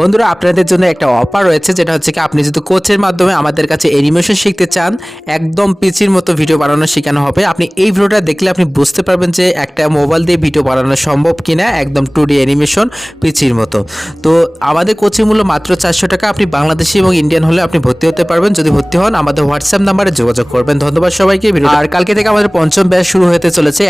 বন্ধুরা, আপনাদের জন্য একটা অফার রয়েছে, যেটা হচ্ছে কি, আপনি যদি কোচের মাধ্যমে আমাদের কাছে অ্যানিমেশন শিখতে চান, একদম পিচির মতো ভিডিও বানানো শেখানো হবে। আপনি এই ভিডিওটা দেখলে আপনি বুঝতে পারবেন যে একটা মোবাইল দিয়ে ভিডিও বানানো সম্ভব কিনা, একদম টু ডি অ্যানিমেশন পিচির মতো। তো আমাদের কোচিং মূল্য মাত্র চারশো টাকা। আপনি বাংলাদেশি এবং ইন্ডিয়ান হলে আপনি ভর্তি হতে পারবেন। যদি ভর্তি হন, আমাদের হোয়াটসঅ্যাপ নাম্বারে যোগাযোগ করবেন। ধন্যবাদ সবাইকে। আর কালকে থেকে আমাদের পঞ্চম ব্যাচ শুরু হতে চলেছে।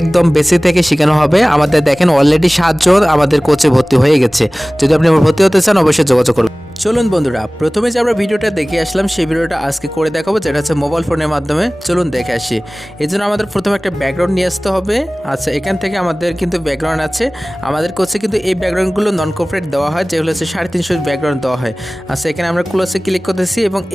একদম বেসিক থেকে শেখানো হবে। আমাদের দেখেন অলরেডি সাতজন আমাদের কোচে ভর্তি হয়ে গেছে। যদি আপনি ভর্তি হতে চান, অবশ্যই যোগাযোগ করবেন চলুন বন্ধুরা, প্রথমে যে আমরা ভিডিওটা দেখে আসলাম, সেই ভিডিওটা আজকে করে দেখাবো, যেটা হচ্ছে মোবাইল ফোনের মাধ্যমে। চলুন দেখে আসি। এই জন্য আমাদের প্রথমে একটা ব্যাকগ্রাউন্ড নিয়ে আসতে হবে। আচ্ছা এখান থেকে আমাদের কিন্তু ব্যাকগ্রাউন্ড আছে। আমাদের কোচে কিন্তু এই ব্যাকগ্রাউন্ডগুলো নন কর্পোরেট দেওয়া হয়, যেগুলো হচ্ছে সাড়ে তিনশো ব্যাকগ্রাউন্ড দেওয়া হয়। আচ্ছা এখানে আমরা ক্লোজে ক্লিক করতেছি এবং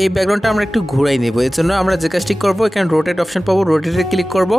এই ব্যাকগ্রাউন্ডটা আমরা একটু ঘুরাই নেব। এর জন্য আমরা যে কাজটি করব, এখানে রোটেট অপশন পাবো রোটেটে ক্লিক করব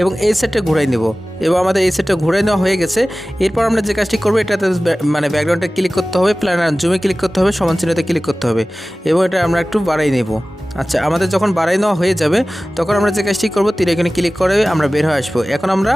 এবং এই সেটটা ঘুরাই নেব। এবং আমাদের এই সেটটা ঘুরাই নেওয়া হয়ে গেছে। এরপর আমরা যে কাজটি করব, এটাতে মানে ব্যাকগ্রাউন্ডে ক্লিক করতে হবে প্ল্যানার জুমে ক্লিক করতে হবে, সমান চিহ্নতে ক্লিক করতে হবে। এবং এটা আমরা একটু বাড়াই নেব। আচ্ছা আমাদের যখন বাড়াই নেওয়া হয়ে যাবে, তখন আমরা যে কাজটি করব, তীর এখানে ক্লিক করে আমরা বের হয়ে আসব। এখন আমরা,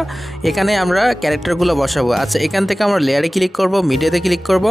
এখানে আমরা ক্যারেক্টারগুলো বসাবো। আচ্ছা এখান থেকে আমরা লেয়ারে ক্লিক করব মিডিয়াতে ক্লিক করব,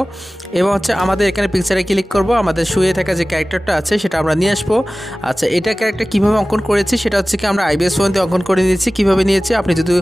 এবং হচ্ছে আমাদের এখানে পিকচারে ক্লিক করব, আমাদের শুয়ে থাকা যে ক্যারেক্টারটা আছে, সেটা আমরা নিয়ে আসব। আচ্ছা এটা ক্যারেক্টার কীভাবে অঙ্কন করেছি, সেটা হচ্ছে কি আমরা আইবিএস দিয়ে অঙ্কন করে নিয়েছি। কীভাবে নিয়েছি? আপনি যদি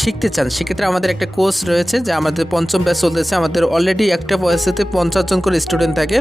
শিখতে চান, সেক্ষেত্রে আমাদের একটা কোর্স রয়েছে, যে আমাদের পঞ্চম ব্যাচ চলতেছে। আমাদের অলরেডি একটা বয়সেতে পঞ্চাশ জন করে স্টুডেন্ট থাকে।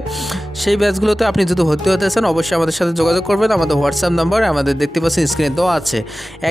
সেই ব্যাচগুলোতে আপনি যদি ভর্তি হতে চান, অবশ্যই আমাদের সাথে যোগাযোগ করবেন, আমাদের হোয়াটসঅ্যাপ নাম্বার আমাদের দেখতে পাচ্ছেন স্ক্রিনে দেওয়া আছে।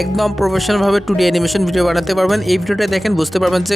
একদম প্রফেশনালভাবে টু ডি অ্যানিমেশন ভিডিও বানাতে পারবেন। এই ভিডিওটা দেখেন, বুঝতে পারবেন যে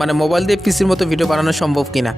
মানে মোবাইল দিয়ে পিসির মতো ভিডিও বানানো সম্ভব কিনা।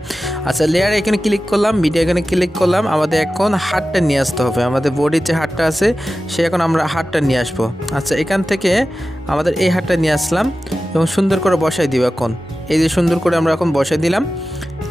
আচ্ছা লেয়ার এখানে ক্লিক করলাম মিডিয়া এখানে ক্লিক করলাম, আমাদের এখন হাটটা নিয়ে আসতে হবে। আমাদের বডির যে হাটটা আছে, সে এখন আমরা হাটটা নিয়ে আসব। আচ্ছা এখান থেকে আমাদের এই হাটটা নিয়ে আসলাম এবং সুন্দর করে বসাই দিব এখন। এই যে সুন্দর করে আমরা এখন বসাই দিলাম।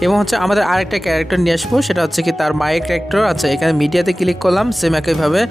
এবং হচ্ছে আমাদের আরেকটা ক্যারেক্টার নিয়ে আসব, সেটা হচ্ছে কি তার মায়ের ক্যারেক্টার আচ্ছা এখানে মিডিয়াতে ক্লিক করলাম সেম একইভাবে।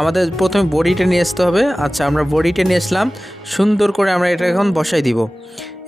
আমাদের প্রথমে বডিটা নিয়ে আসতে হবে। আচ্ছা আমরা বডিটা নিয়ে আসলাম। সুন্দর করে আমরা এটা এখন বসাই দিব।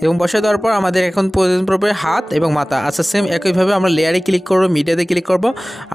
এবং বসাই দেওয়ার পর আমাদের এখন প্রয়োজন পড়বে হাত এবং মাথা। আচ্ছা সেম একইভাবে আমরা লেয়ারে ক্লিক করব মিডিয়াতে ক্লিক করব।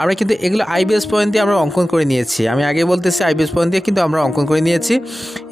আমরা কিন্তু এগুলো আইবিএস পয়েন্ট দিয়ে আমরা অঙ্কন করে নিয়েছি। আমি আগে বলতেছি আইবিএস পয়েন্ট দিয়ে কিন্তু আমরা অঙ্কন করে নিয়েছি।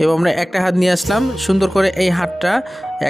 এবং আমরা একটা হাত নিয়ে আসলাম, সুন্দর করে এই হাতটা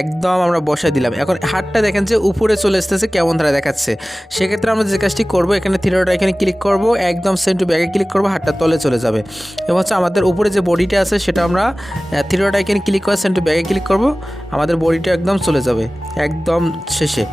একদম আমরা বসাই দিলাম। এখন হাতটা দেখেন যে উপরে চলে আসতেছে, কেমন ধারা দেখাচ্ছে। সেক্ষেত্রে আমরা যে কাজটি করব, এখানে থিরোটা এখানে ক্লিক করব, একদম সেন্ট ব্যাগে ক্লিক করব, হাতটা তলে চলে যাবে। এবং হচ্ছে আমাদের উপরে যে বডিটা আছে, সেটা আমরা থিরোটা এখানে ক্লিক করে সেন্ট ব্যাগে ক্লিক করব। আমাদের বডিটা একদম চলে যাবে, একদম শেষে।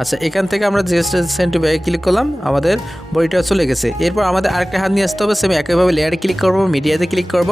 আচ্ছা এখান থেকে আমরা যে সেন্ট ব্যাগে ক্লিক করলাম, আমাদের বডিটা চলে গেছে। এরপর আমাদের আরেকটা হাত নিয়ে আসতে হবে সেম একইভাবে লেয়ারে ক্লিক করব মিডিয়াতে ক্লিক করব।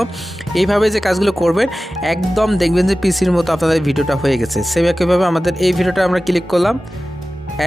এইভাবে যে কাজগুলো করবেন, একদম দেখবেন যে পিসির মতো আপনাদের ভিডিওটা হয়ে গেছে। সেম একইভাবে আমাদের এই ভিডিওটা আমরা ক্লিক করলাম,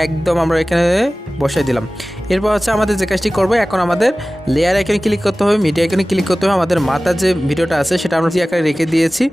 একদম আমরা এখানে বসাই দিলাম। এরপর হচ্ছে আমাদের যে কাজটি করব, এখন আমাদের লেয়ার এখানে ক্লিক করতে হবে মিডিয়া এখানে ক্লিক করতে হবে। আমাদের মাথার যে ভিডিওটা আছে, সেটা আমরা যে আকারে রেখে দিয়েছি,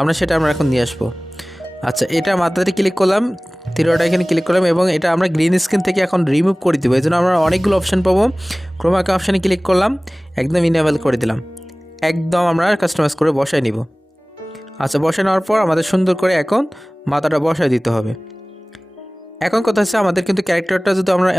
আমরা সেটা আমরা এখন নিয়ে আসব। আচ্ছা এটা মাথাতে ক্লিক করলাম, তিরোটা এখানে ক্লিক করলাম এবং এটা আমরা গ্রিন স্ক্রিন থেকে এখন রিমুভ করে দেবো। এই জন্য আমরা অনেকগুলো অপশান পাবো। ক্রোমাকে অপশানে ক্লিক করলাম, একদম ইনেবল করে দিলাম। একদম আমরা কাস্টমাইজ করে বসাই নিব। আচ্ছা বসায় নেওয়ার পর আমাদের সুন্দর করে এখন মাথাটা বসায় দিতে হবে। এখন কথা হচ্ছে আমাদের কিন্তু ক্যারেক্টারটা যদি আমরা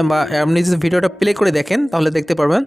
আপনি যদি ভিডিওটা প্লে করে দেখেন, তাহলে দেখতে পারবেন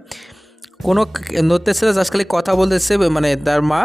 কোনো নড়তেছে না জাস্ট খালি কথা বলতেছে মানে তার মা,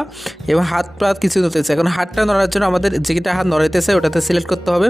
এবং হাত পাত কিছু নড়তেছে। এখন হাতটা নড়ার জন্য আমাদের যেটা হাত নড়াইতেছে, ওটাতে সিলেক্ট করতে হবে।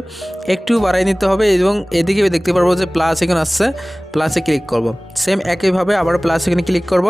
একটু বাড়াই নিতে হবে, এবং এদিকে দেখতে পারব যে প্লাস এখানে আসছে প্লাসে ক্লিক করব। সেম একইভাবে আবার প্লাস এখানে ক্লিক করব।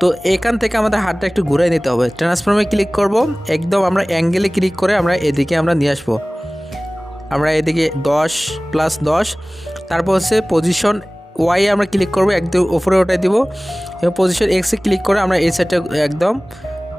তো এখান থেকে আমাদের হাতটা একটু ঘুরাই নিতে হবে। ট্রান্সফর্মে ক্লিক করব, একদম আমরা অ্যাঙ্গেলে ক্লিক করে আমরা এদিকে আমরা নিয়ে আসব। আমরা এদিকে দশ প্লাস দশ, তারপর হচ্ছে পজিশন ওয়াই আমরা ক্লিক করব, একদম ওপরে ওটাই দিব। এবং পজিশন এক্সে ক্লিক করে আমরা এই সাইডটা একদম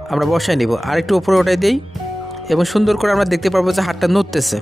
আমরা বসায় নিব। আর একটু ওপরে ওটাই দিই এবং সুন্দর করে আমরা দেখতে পারব যে হাতটা নড়তেছে।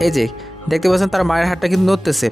এই যে, দেখতে পাচ্ছেন তার মায়ের হাতটা কিন্তু নড়তেছে।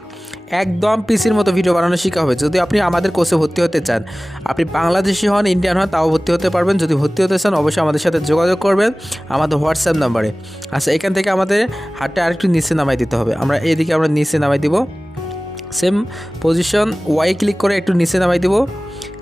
একদম পিসির মতো ভিডিও বানানো শেখা হবে। যদি আপনি আমাদের কোর্সে ভর্তি হতে চান, আপনি বাংলাদেশি হন ইন্ডিয়ান হন, তাও ভর্তি হতে পারবেন। যদি ভর্তি হতে চান, অবশ্যই আমাদের সাথে যোগাযোগ করবেন আমাদের হোয়াটসঅ্যাপ নাম্বারে আচ্ছা এখান থেকে আমাদের হাতটা আরেকটু নিচে নামাই দিতে হবে। আমরা এইদিকে আমরা নিচে নামাই দিব। সেম পজিশন ওয়াই ক্লিক করে একটু নিচে নামাই দিব।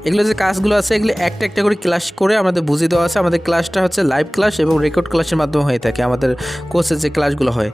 এগুলো যে কাজগুলো আছে, এগুলো একটা একটা করে ক্লাস করে আমাদের বুঝিয়ে দেওয়া আছে। আমাদের ক্লাসটা হচ্ছে লাইভ ক্লাস এবং রেকর্ড ক্লাসের মাধ্যমে হয়ে থাকে, আমাদের কোর্সের যে ক্লাসগুলো হয়।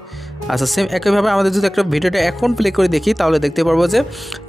আচ্ছা সেম একইভাবে আমাদের যদি একটা ভিডিওটা এখন প্লে করে দেখি, তাহলে দেখতে পারব যে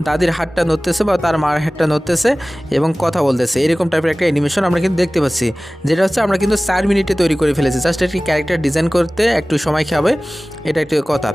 দাদির হাতটা নড়তেছে বা তার মার হাতটা নড়তেছে এবং কথা বলতেছে। এরকম টাইপের একটা অ্যানিমেশন আমরা কিন্তু দেখতে পাচ্ছি। যেটা হচ্ছে আমরা কিন্তু চার মিনিটে তৈরি করে ফেলেছি। জাস্ট একটি ক্যারেক্টার ডিজাইন করতে একটু সময় খাবে, এটা একটি কথা।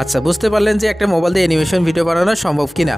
আচ্ছা বুঝতে পারলেন যে একটা মোবাইল দিয়ে অ্যানিমেশন ভিডিও বানানো সম্ভব কিনা?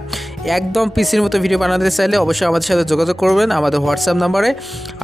একদম পিসির মতো ভিডিও বানাতে চাইলে অবশ্যই আমাদের সাথে যোগাযোগ করবেন আমাদের হোয়াটসঅ্যাপ নাম্বারে।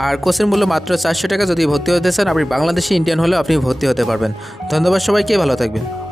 আর কোর্সের মূল্য মাত্র চারশো টাকা যদি ভর্তি হতে চান, আপনি বাংলাদেশি, ইন্ডিয়ান হলেও আপনি ভর্তি হতে পারবেন। ধন্যবাদ সবাইকে, ভালো থাকবেন।